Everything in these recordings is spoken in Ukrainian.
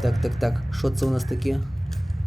Так, так, так. Що це у нас таке?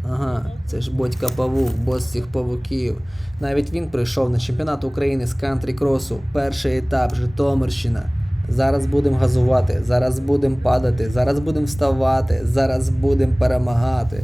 Ага, це ж Бодька Павук, бос цих павуків. Навіть він прийшов на чемпіонат України з кантрі кросу. Перший етап Житомирщина. Зараз будемо газувати, зараз будемо падати, зараз будемо вставати, зараз будемо перемагати.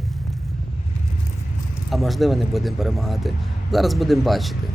А можливо, не будемо перемагати. Зараз будемо бачити.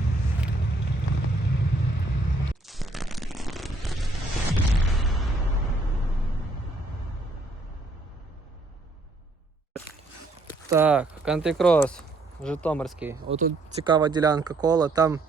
Так, кантикрос Житомирський. Отут цікава ділянка кола, там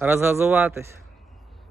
розгазуватись.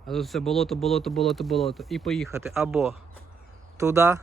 А тут все болото, болото, болото, болото. І поїхати або туди.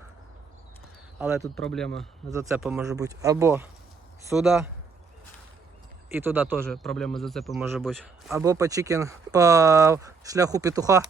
Але тут проблема з зацепом може бути. Або сюди. І туди теж проблема з зацепом може бути. Або по чікен по шляху петуха.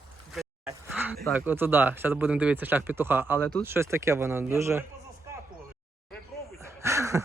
Так, отуди. Зараз будемо дивитися шлях петуха. Але тут щось таке воно дуже.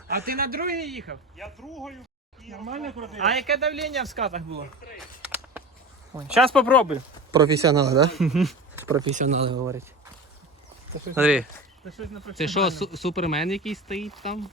А ти на другій їхав? Я другою Нормально крутив? А яке давлення в скатах було? Зараз попробуй. Професіонали, так? Да? Професіонали говорять. Смотри, це щось на це що, професіональному. су- супермен якийсь стоїть там?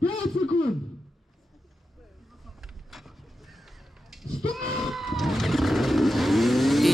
І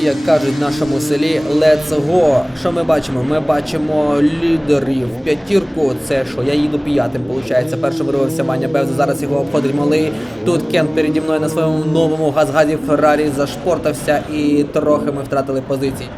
як кажуть в нашому селі Let's go. Що ми бачимо? Ми бачимо лідерів. П'ятірку. Це що? Я їду п'ятим, виходить. Першим виривався Ваня Бевза, зараз його обходить малий. Тут Кен переді мною на своєму новому газгазі Феррарі зашпортався і трохи ми втратили позиції.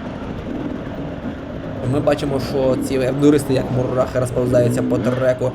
Ми бачимо, що ці ендуристи, як мурахи, розповзаються по треку.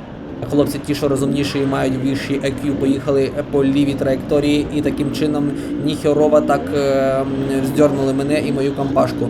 Хлопці, ті, що розумніші і мають більші IQ, поїхали по лівій траєкторії, і таким чином ніхерова так е, здьорнули мене і мою компашку.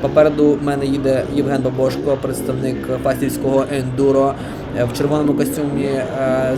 Попереду мене їде Євген Бабошко, представник фастівського ендуро. Е, В червоному костюмі е,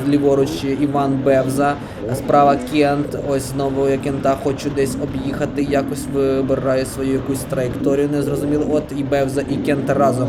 ліворуч Іван Бевза, справа Кент. Ось знову я Кента хочу десь об'їхати, якось вибираю свою якусь траєкторію. Не зрозуміло. От і Бевза, і Кент разом.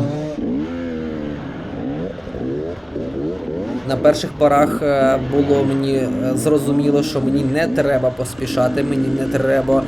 На перших порах е, було мені е, зрозуміло, що мені не треба поспішати, мені не треба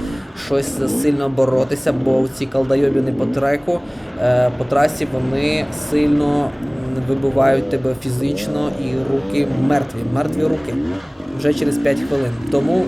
щось сильно боротися, бо ці колдойобіни по треку, е, по трасі вони сильно вибивають тебе фізично і руки мертві, мертві руки вже через 5 хвилин. Тому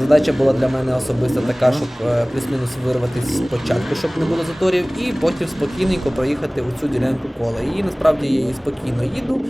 задача була для мене особисто така, щоб плюс-мінус вирватися спочатку, щоб не було заторів, і потім спокійненько проїхати у цю ділянку кола. І насправді я її спокійно їду,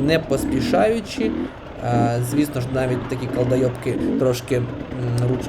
не поспішаючи. Звісно ж, навіть такі колдойобки трошки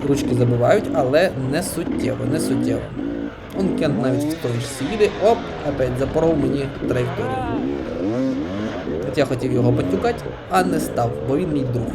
ручки забивають, але не суттєво, не суттєво. Он Кент навіть в той ж їде, оп, опять запоров мені траєкторію. От я хотів його потюкати, а не став, бо він мій друг.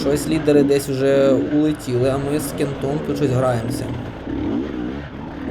Щось лідери десь вже улетіли, а ми з кентом тут щось граємося.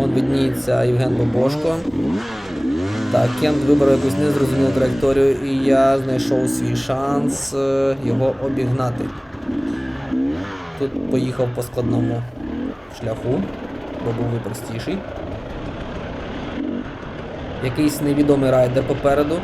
Он видніється Євген Бобошко. Так, Кент вибрав якусь незрозумілу траєкторію, і я знайшов свій шанс е, його обігнати. Тут поїхав по складному шляху, бо був простіший. Якийсь невідомий райдер попереду.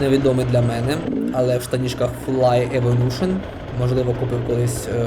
Невідомий для мене, але в штанішках Fly Evolution. Можливо, купив колись е,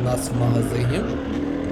в нас в магазині.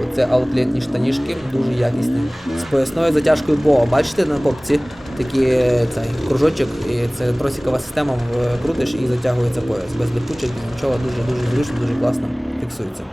Оце аутлетні штанішки, дуже якісні. З поясною затяжкою Бо. Бачите на копці такий е, цей кружочок, і це тросикова система, в- крутиш і затягується пояс. Без липучок, нічого, дуже дуже зручно, дуже класно фіксується.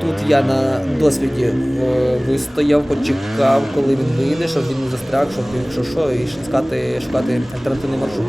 Тут я на досвіді е, вистояв, почекав, коли він вийде, щоб він не застряг, щоб якщо що, і шукати, шукати альтернативний маршрут.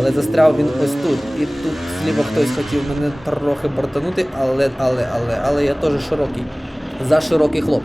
Але застряв він ось тут. І тут зліва хтось хотів мене трохи бортанути, але, але, але, але я теж широкий. За широкий хлоп.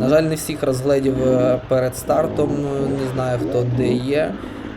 На жаль, не всіх розгледів е, перед стартом, е, не знаю хто де є.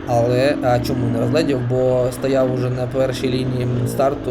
Але а чому не розгледів? Бо стояв уже на першій лінії старту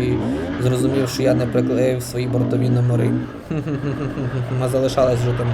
і зрозумів, що я не приклеїв свої бортові номери. А залишалось вже там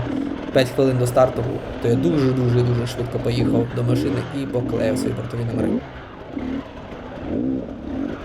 5 хвилин до старту, то я дуже-дуже дуже швидко поїхав до машини і поклеїв свої бортові номери.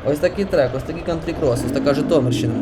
Ось такий трек, ось такий кантрі-крос, ось така Житомирщина.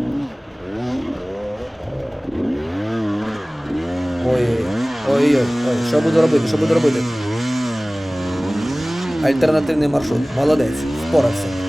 Ой, Ой-ой, ой, що буду робити, що буду робити? Альтернативний маршрут. Молодець, впорався.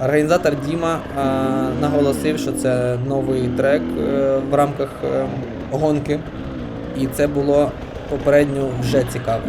Організатор Діма а, наголосив, що це новий трек е, в рамках е, гонки, і це було попередньо вже цікаво.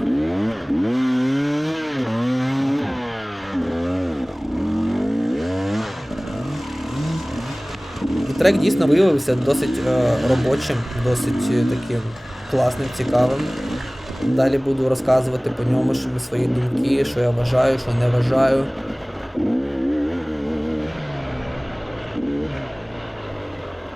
Трек дійсно виявився досить е, робочим, досить е, таким класним, цікавим. Далі буду розказувати по ньому що свої думки, що я вважаю, що не вважаю.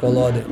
Колоди.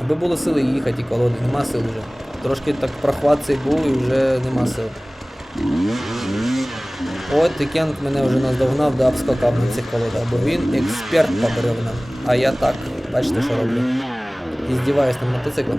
Аби було сили їхати і колоди, нема сил вже. Трошки так прохват цей був і вже нема сил. От і Кент мене вже наздогнав да обскакав на цих колодах, бо він експерт по бревнам. А я так, бачите, що роблю. І здіваюсь над мотоциклом.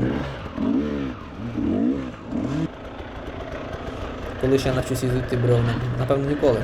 Коли ще навчусь їздити бревнам? Напевно, ніколи.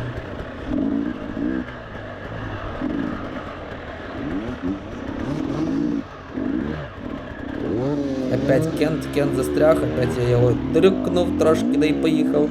Опять Кент, Кент застряг, опять я його дрюкнув трошки, да й поїхав.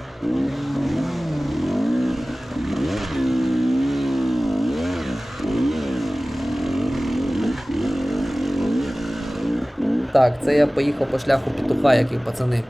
Так, це я поїхав по шляху петуха, як і пацани.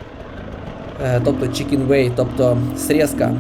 Е, тобто Chicken Way, тобто срізка.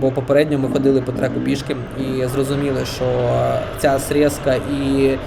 Бо попередньо ми ходили по треку пішки і зрозуміли, що ця срізка і е,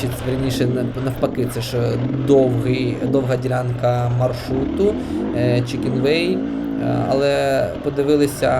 чи верніше навпаки, це ж довгий, довга ділянка маршруту е, Way. Е, Але подивилися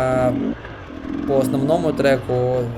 по основному треку,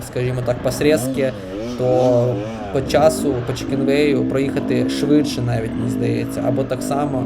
скажімо так, посрезки, то по часу, по чекінвею проїхати швидше навіть, мені здається, або так само,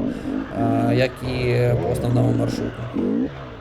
е, як і по основному маршруту.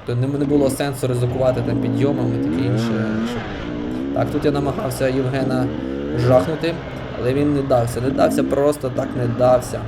То не було сенсу ризикувати там підйомами і таке інше. Так, тут я намагався Євгена жахнути, але він не дався. Не дався, просто так не дався.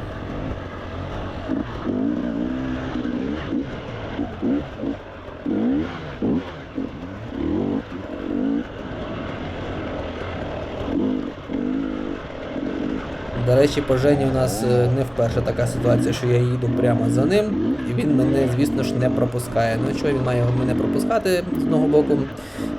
До речі, по Жені у нас е, не вперше така ситуація, що я їду прямо за ним, і він мене, звісно ж, не пропускає. Ну чого він має мене пропускати з одного боку,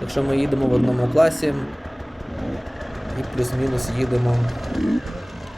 якщо ми їдемо в одному класі плюс-мінус їдемо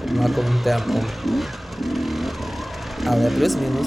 однаковим темпом. Але плюс-мінус.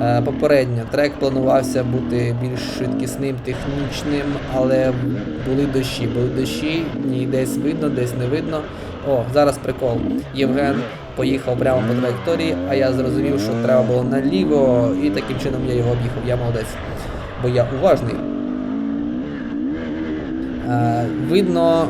Е, Попередньо трек планувався бути більш швидкісним, технічним, але були дощі. Були дощі, ні десь видно, десь не видно. О, зараз прикол. Євген поїхав прямо по траєкторії, а я зрозумів, що треба було наліво, і таким чином я його об'їхав. Я молодець. Бо я уважний. Видно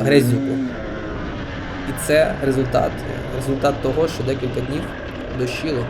грязюку. І це результат. Результат того, що декілька днів дощило.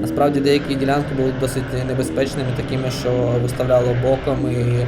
Насправді деякі ділянки були досить небезпечними, такими, що виставляло боком і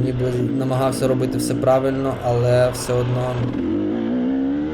ніби намагався робити все правильно, але все одно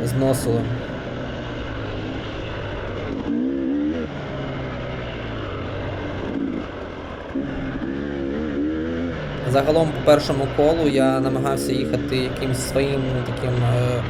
зносило. Загалом по першому колу я намагався їхати якимсь своїм таким е,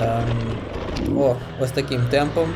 ем, о, ось таким темпом.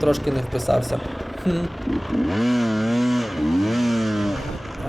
Трошки не вписався. Хм.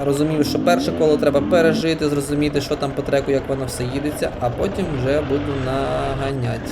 Розумів, що перше коло треба пережити, зрозуміти, що там по треку, як воно все їдеться, а потім вже буду наганяти.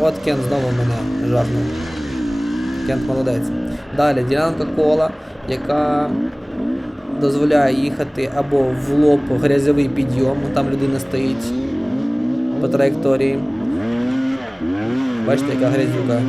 От Кен знову мене жахнув. Кент молодець. Далі ділянка кола, яка дозволяє їхати або в лоб грязьовий підйом, там людина стоїть по траєкторії. Бачите, яка грязюка.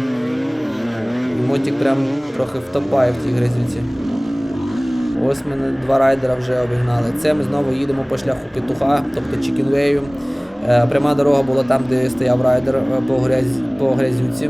Мотик прям трохи втопає в цій грязюці. Ось мене два райдера вже обігнали. Це ми знову їдемо по шляху петуха, тобто Чікінвею. Е, пряма дорога була там, де стояв райдер е, по, грязь, по грязюці.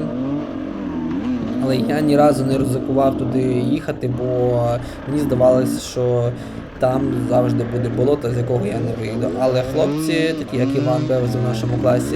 Але я ні разу не ризикував туди їхати, бо мені здавалось, що там завжди буде болото, з якого я не вийду. Але хлопці, такі як Іван Бевз в нашому класі,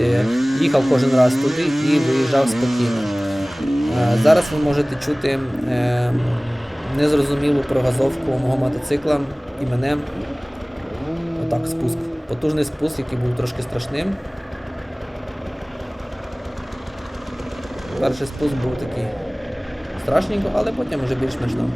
їхав кожен раз туди і виїжджав спокійно. Е, Зараз ви можете чути е, незрозумілу прогазовку мого мотоцикла і мене. Отак, спуск. Потужний спуск, який був трошки страшним. Перший спуск був такий страшненько, але потім вже більш смішно.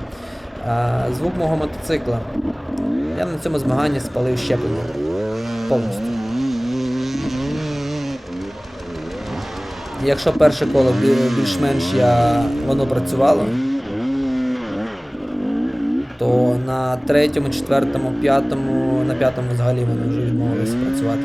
А, звук мого мотоцикла. Я на цьому змаганні спалив щеплення. Повністю. Якщо перше коло більш-менш я, воно працювало, то на третьому, четвертому, п'ятому, на п'ятому взагалі вони вже відмовилися працювати.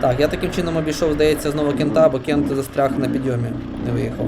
Так, я таким чином обійшов, здається, знову кента, бо кент застряг на підйомі, не виїхав.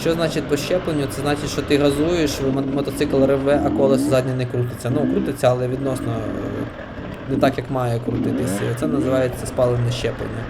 Що значить по щепленню? Це значить, що ти газуєш, мотоцикл реве, а колесо заднє не крутиться. Ну, крутиться, але відносно е, не так, як має крутитись. Це називається спалене щеплення.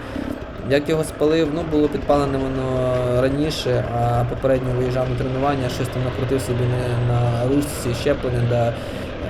Як його спалив, ну було підпалене воно раніше, а попередньо виїжджав на тренування, щось там накрутив собі на ручці щеплення, де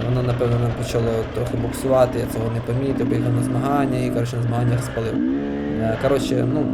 воно напевно почало трохи буксувати, я цього не помітив, поїхав на змагання і коротше на змаганнях спалив. Е, Коротше, ну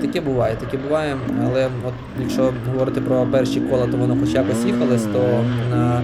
таке буває, таке буває, але от якщо говорити про перші кола, то воно хоч якось їхалось, то на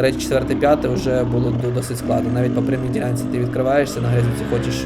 третє, четверте, п'яте вже було досить складно. Навіть по прямій ділянці ти відкриваєшся на грязюці, хочеш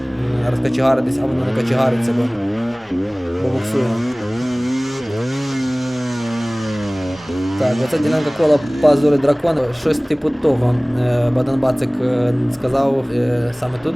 розкачегаритись, а воно не качегариться, бо, бо. Так, оця ділянка кола пазури дракона, щось типу того. Е, Богдан Бацик е, сказав е, саме тут.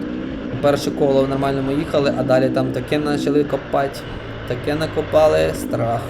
Перше коло в нормальному їхали, а далі там таке почали копати. Таке накопали страх.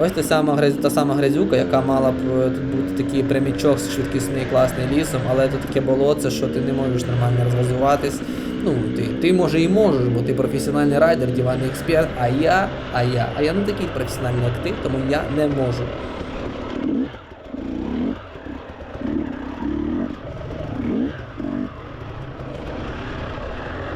Ось та сама, та сама грязюка, яка мала б е, тут бути такий прямічок швидкісний, класний лісом, але тут таке болоце, що ти не можеш нормально розвозуватись. Ну, ти, ти може і можеш, бо ти професіональний райдер, диванний експерт, а я, а я, а я не такий професіональний, як ти, тому я не можу.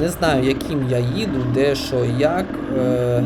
Не знаю, яким я їду, де, що, як. Е,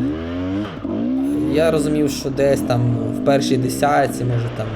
я розумів, що десь там в першій десятці, може там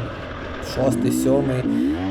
шостий, сьомий.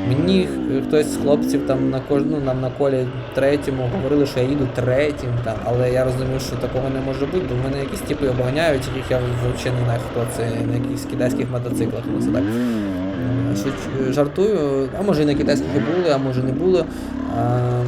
Мені хтось з хлопців там на кож... ну, нам на колі третьому говорили, що я їду третім, там, але я розумів, що такого не може бути, бо в мене якісь типи обганяють, яких я взагалі не знаю, хто це на якихось китайських мотоциклах. Ну, це так. М, Шуч- жартую, а може і на китайських і були, а може не були. Ем,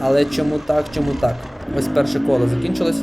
але чому так, чому так? Ось перше коло закінчилось.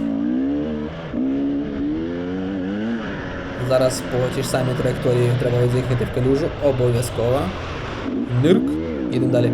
Зараз по тій ж самій траєкторії треба заїхати в калюжу. Обов'язково. Нирк. Їдемо далі.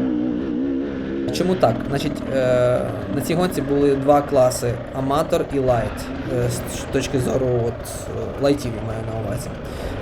Чому так? Значить, е, на цій гонці були два класи аматор і лайт. Е, з точки зору от, лайтів маю на увазі.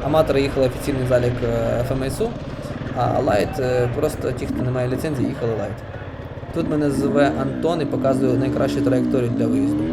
Аматори їхали офіційний залік е, ФМСУ, а лайт просто ті, хто не має ліцензії, їхали лайт. Тут мене зве Антон і показує найкращу траєкторію для виїзду.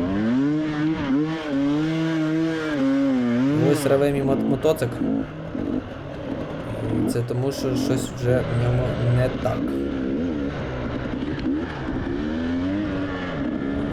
Ось реве мій мот- мотоцик. Це тому, що щось вже в ньому не так.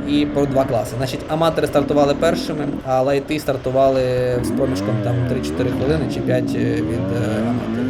І про два класи. Значить, аматори стартували першими, а лайти стартували з проміжком там 3-4 хвилини чи 5 від е, аматорів.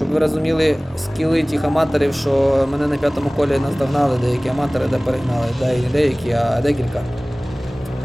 Щоб ви розуміли скіли тих аматорів, що мене на п'ятому колі наздогнали деякі аматори, де перегнали, да, і не деякі, а декілька.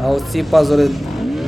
А ось ці пазури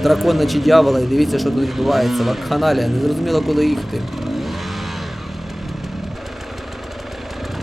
дракона чи дьявола, і дивіться, що тут відбувається. Вакханалія, не зрозуміло, куди їхати.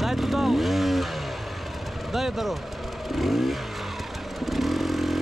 Дай туда. Дай дорогу.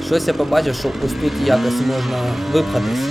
Щось я побачив, що ось тут якось можна випхатись.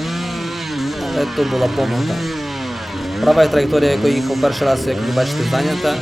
Але то була помилка. Права траєкторія, якою їхав перший раз, як ви бачите, зайнята.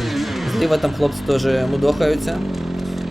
Зліва там хлопці теж мудохаються.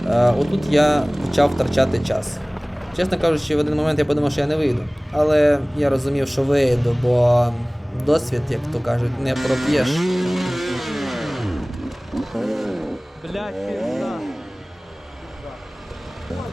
Е, Отут я почав втрачати час. Чесно кажучи, в один момент я подумав, що я не вийду. Але я розумів, що вийду, бо досвід, як то кажуть, не проп'єш.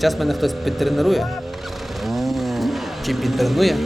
Зараз мене хтось підтренує. Чи підтренує.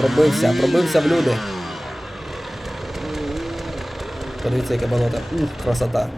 Пробився, пробився в люди. Подивіться, яке болото. Ух, красота.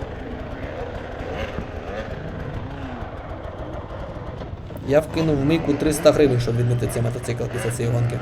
Я вкинув в мийку 300 гривень, щоб відмити цей мотоцикл після цієї гонки.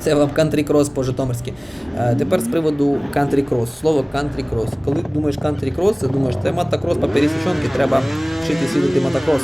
Це вам country cross по-житомирськи. Е, тепер з приводу country cross. Слово country cross. Коли думаєш country cross, ти думаєш, це мотокрос по пересічонки, треба вчити сідати мотокрос.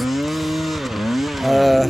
Е,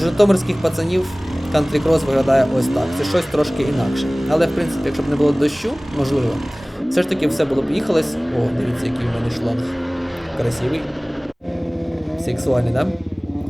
житомирських пацанів country cross виглядає ось так. Це щось трошки інакше. Але в принципі, якщо б не було дощу, можливо, все ж таки все було б їхалось. О, дивіться, який в мене шланг. Красивий. Сексуальний, да?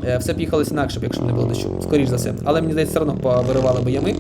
Е, Все б їхалось інакше, якщо б не було дощу. Скоріш за все. Але мені здається, все одно повиривали б ями.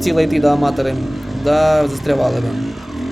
Ці лайти до аматори, да застрявали би.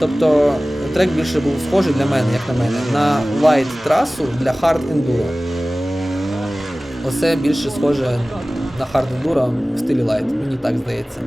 Тобто трек більше був схожий для мене, як на мене, на лайт трасу для хард ендуро. Оце більше схоже на хард ендуро в стилі лайт, мені так здається.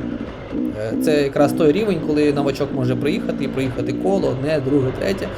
Е, Це якраз той рівень, коли новачок може приїхати і проїхати коло, одне, друге, третє.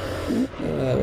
е,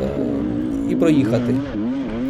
І проїхати.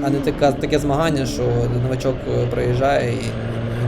А не таке, таке змагання, що новачок проїжджає і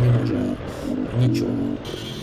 не, може нічого.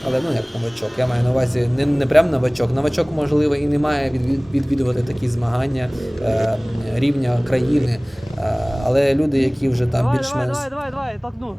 Але ну як новачок, я маю на увазі не, не прям новачок. Новачок, можливо, і не має відвідувати такі змагання е, рівня країни. Е, але люди, які вже там більш-менш давай, давай, давай, толкну.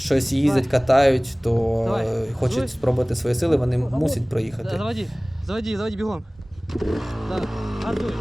Щось їздять, катають, то Давай. хочуть Давай. спробувати свої сили, вони мусять проїхати. заводи, заводи, заводи бегом. Да, газуй.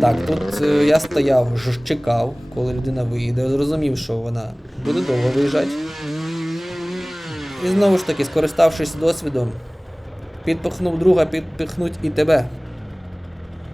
Так, тут е, я стояв, чекав, коли людина виїде, зрозумів, що вона буде довго виїжджати. І знову ж таки, скориставшись досвідом, підпихнув друга, підпихнуть і тебе.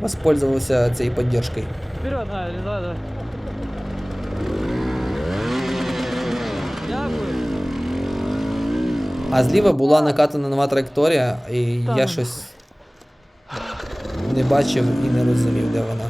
Воспользувався цією підтримкою. Вперед, давай, давай, давай. А зліва була накатана нова траєкторія, і я щось не бачив і не розумів, де вона.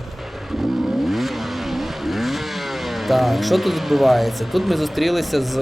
Так, що тут відбувається? Тут ми зустрілися з,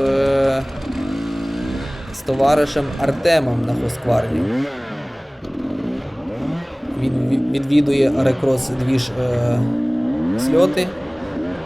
з товаришем Артемом на Хоскварні. Він відвідує рекрос двіж е, сльоти,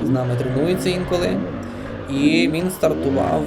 з нами тренується інколи. І він стартував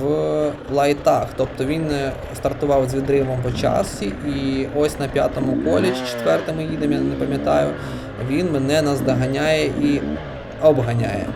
в лайтах. Тобто він е, стартував з відривом по часі, і ось на п'ятому колі чи четвертому їдемо, я не пам'ятаю, він мене наздоганяє і обганяє.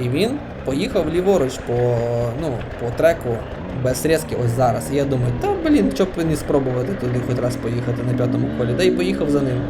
І він поїхав ліворуч по, ну, по треку без різки ось зараз. І я думаю, та блін, чоб би не спробувати туди хоч раз поїхати на п'ятому колі. Да і поїхав за ним.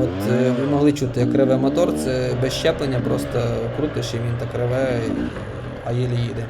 От е, ви могли чути, як реве мотор, це без щеплення, просто крутиш і він так реве, а єлі їде.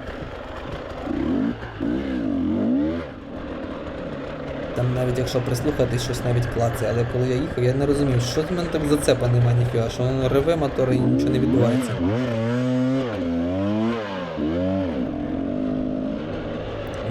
Там навіть якщо прислухатись, щось навіть клацає, але коли я їхав, я не розумів, що в мене так зацепа нема ніфіга, що воно реве мотор і нічого не відбувається.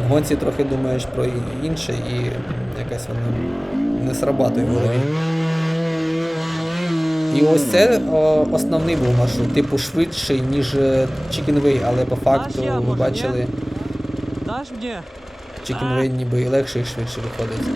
В гонці трохи думаєш про інше і якась воно не срабатує в голові. І ось це о, основний був маршрут, типу швидший, ніж Chicken Way, але по факту ви бачили, Way ніби і легше і швидше виходить.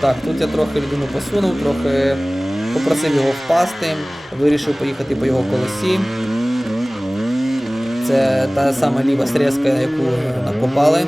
Так, тут я трохи людину посунув, трохи попросив його впасти, вирішив поїхати по його колесі. Це та сама ліва стрізка, яку накопали.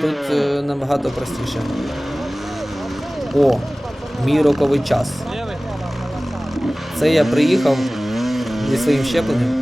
Тут е, набагато простіше. О, мій роковий час. Це я приїхав зі своїм щепленням.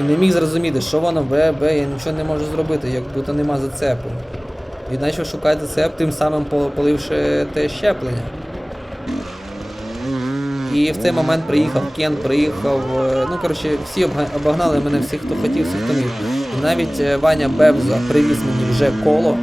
І не міг зрозуміти, що воно Б, Б, я нічого не можу зробити, як будто нема зацепу. І почав шукати зацеп, тим самим поливши те щеплення. І в цей момент приїхав Кен, приїхав. е, Ну, коротше, всі обогнали мене, всі, хто хотів, всі, хто міг. І навіть е, Ваня Бевза привіз мені вже коло.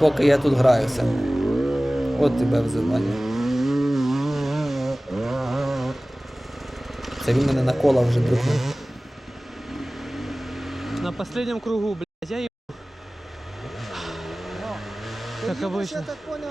Поки я тут граюся. От і Бевза, Ваня. Це він мене на коло вже друкнув. На последнем кругу, блядь, я ебу. Как обычно. Я так понял,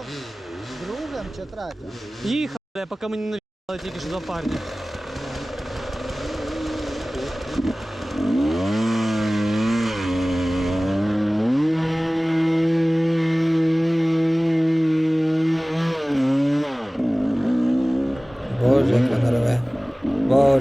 другом чи третім? Їхав, бля, поки мені не тільки що два парні.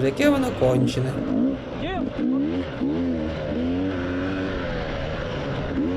Каже, яке воно кончене.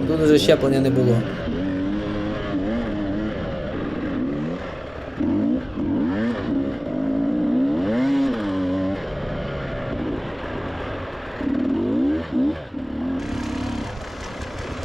Тут вже щеплення не було.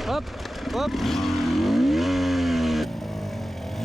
Оп, оп.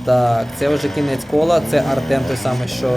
Так, це вже кінець кола, це Артем той самий, що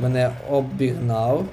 мене обігнав.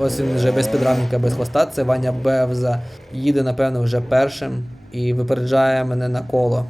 Ось він вже без підрамника, без хвоста. Це Ваня Бевза. Їде, напевно, вже першим і випереджає мене на коло.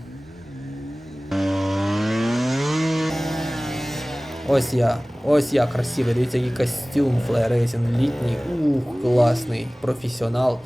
Ось я. Ось я красивий. Дивіться, який костюм флеерейсінг літній. Ух, класний. Професіонал.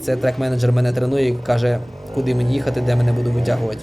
Це трек-менеджер мене тренує і каже, куди мені їхати, де мене буду витягувати.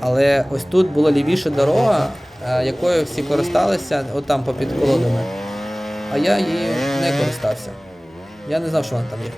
Але ось тут була лівіша дорога, якою всі користалися, отам попід колодами. А я її не користався. Я не знав, що вона там є.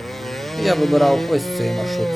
Я вибирав ось цей маршрут.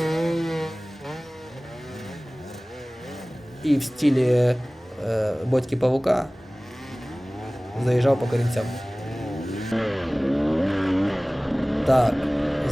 І в стилі е, Бодьки Павука заїжджав по корінцям. Так,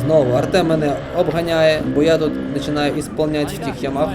знову Артем мене обганяє, бо я тут починаю ісполняти в тих ямах.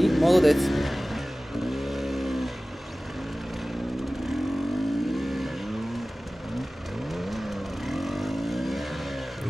І молодець.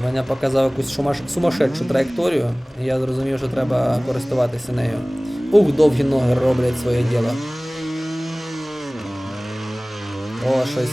Ваня показав якусь шумаш- сумасшедшу траєкторію, і я зрозумів, що треба користуватися нею. Ух, довгі ноги роблять своє діло. О, щось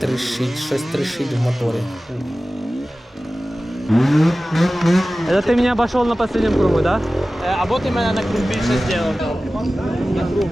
трішить, щось трішить в моторі. Это ты меня обошел на последнем кругу, да? Е, Або ти мене на круг більше. На круг.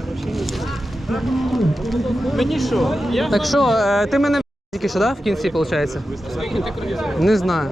Мені що? Я Так що, е, ти мене тільки що, да? В кінці, виходить? Не знаю.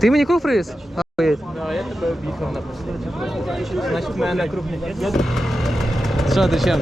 Ти мені круг привіз? Охуєть. Да, я тебе об'їхав на последній. Значить, мене на круг не Що ти чим?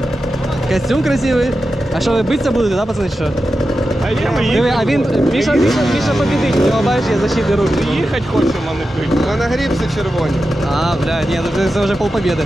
Костюм красивий. А що ви битися будете, да, пацани, чи що? А я Диви, а він, Міша, Міша, Міша побідить, у нього, бачиш, є защитний рух. їхати хочу, а не пити. У мене гріпси червоні. А, бля, ні, ну це- це вже полпобіди.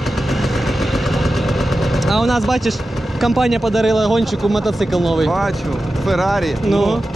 А у нас, бачиш, компанія подарила гонщику мотоцикл новий. Бачу. Феррарі. Ну,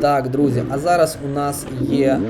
Так, друзі, а зараз у нас є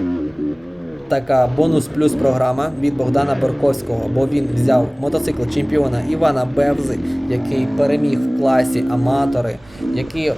така бонус плюс програма від Богдана Борковського, бо він взяв мотоцикл чемпіона Івана Бевзи, який переміг в класі аматори, який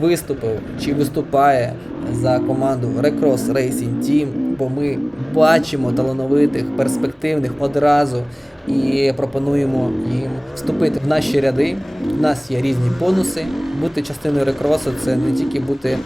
виступив чи виступає за команду Recross Racing Team, бо ми бачимо талановитих, перспективних одразу і пропонуємо їм вступити в наші ряди. У нас є різні бонуси. Бути частиною рекросу це не тільки бути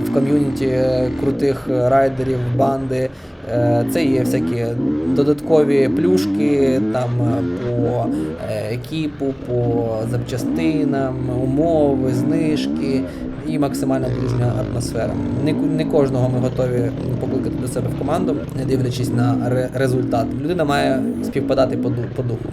в ком'юніті крутих райдерів, банди. Е, Це є всякі додаткові плюшки там е, по е, екіпу, по запчастинам, умови, знижки і максимально дружня атмосфера. Не, не кожного ми готові покликати до себе в команду, не дивлячись на ре- результат. Людина має співпадати по, по духу.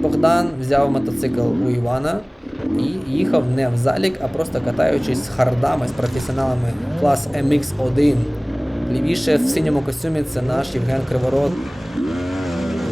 Богдан взяв мотоцикл у Івана і їхав не в залік, а просто катаючись з хардами, з професіоналами клас MX1. Лівіше в синьому костюмі це наш Євген Криворот.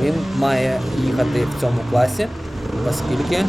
Він має їхати в цьому класі, оскільки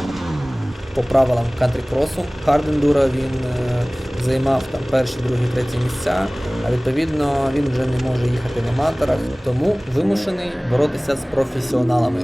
по правилам кантрі-кросу хардендура він е, займав там перші, другі, треті місця, а відповідно він вже не може їхати в аматорах, тому вимушений боротися з професіоналами.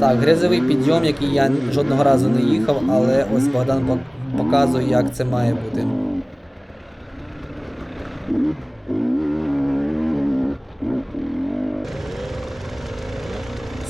Так, грязовий підйом, який я жодного разу не їхав, але ось Богдан пок- показує, як це має бути.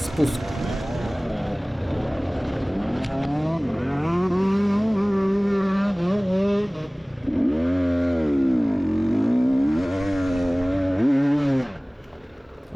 Спуск.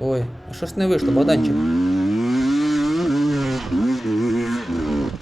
Ой, щось не вийшло, Богданчик.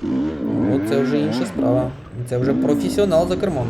Ну, це вже інша справа. Це вже професіонал за кермом.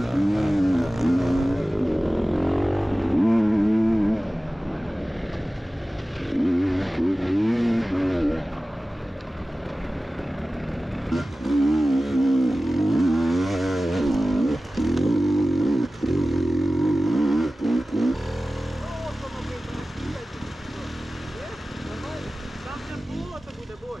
Там же болото буде, бой.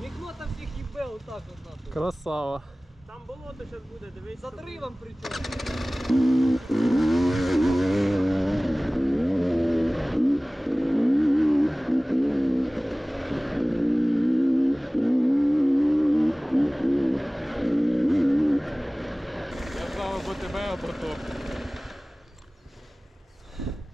Ніхто там всіх їбе отак от нахуй. Красава. Там болото зараз буде, дивись. За дривом причому.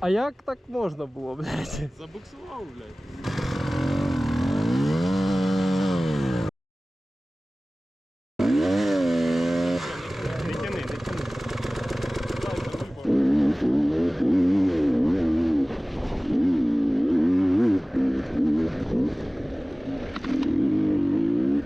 А як так можна було, блядь? Забуксував, блядь.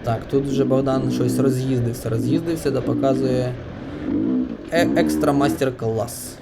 Так, тут вже Богдан щось роз'їздився, роз'їздився, да показує е- екстра мастер-клас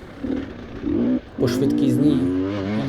по швидкізній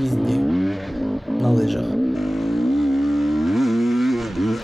їзді на лижах.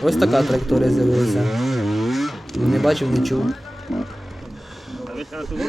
Ось така траєкторія з'явилася. Не бачив, не чув.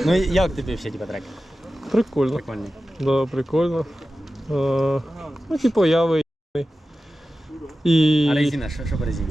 Ну як тобі всі ті треки? Прикольно. Прикольні. Да, прикольно. Е, ну, типу, я виїбаний. І А резина, що, що по резині?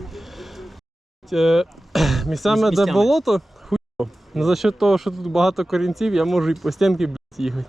Е, місцями, де болото, хуйово. Ну, за счет того, що тут багато корінців, я можу і по стінки блядь, їхати.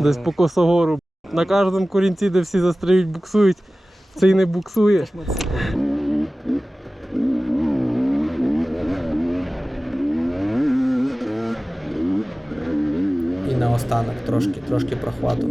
Десь по косогору. На кожному корінці, де всі застряють, буксують, цей не буксує. І наостанок трошки, трошки прохвату.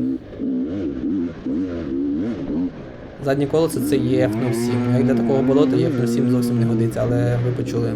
Заднє колесо це EF07. Як для такого болота EF07 зовсім не годиться, але ви почули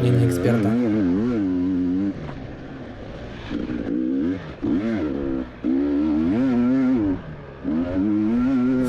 мнення експерта.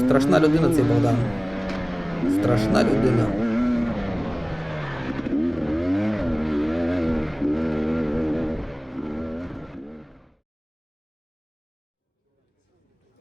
Страшна людина цей Богдан. Страшна людина.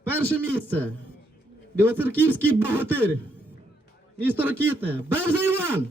Перше місце. Білоцерківський богатир. Місто Ракітне. Берза Іван!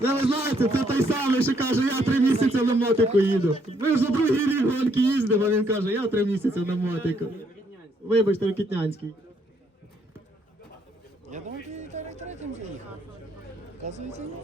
Ви знаєте, це той самий, що каже, я три місяці на мотику їду. Ми вже другий рік гонки їздимо, а він каже, я три місяці на мотику. Вибачте, Ракітнянський. Я думаю, ти третім вже їхав. Оказується, ні.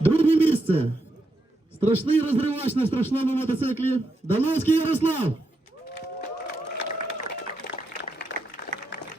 Друге місце. Страшний розривач на страшному мотоциклі. Дановський Ярослав.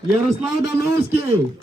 Ярослав Дановський.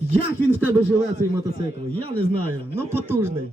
Як він в тебе живе цей мотоцикл? Я не знаю. Ну потужний.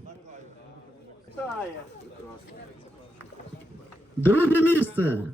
Друге місце.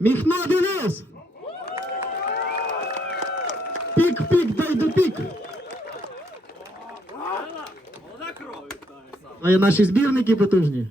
Міхно Денис. Пік-пік, дай до пік. А наші збірники потужні.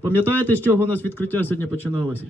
Пам'ятаєте, з чого у нас відкриття сьогодні починалося?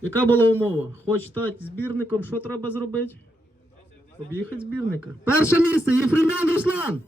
Яка була умова? Хоч стати збірником, що треба зробити? Об'їхати збірника. Перше місце Єфремян Руслан!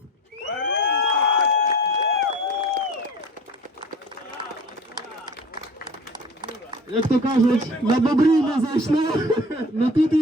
Як то кажуть, на бобрі не зайшло, на тут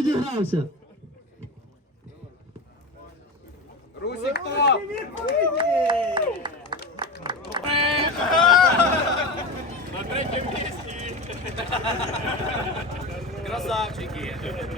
відігрався.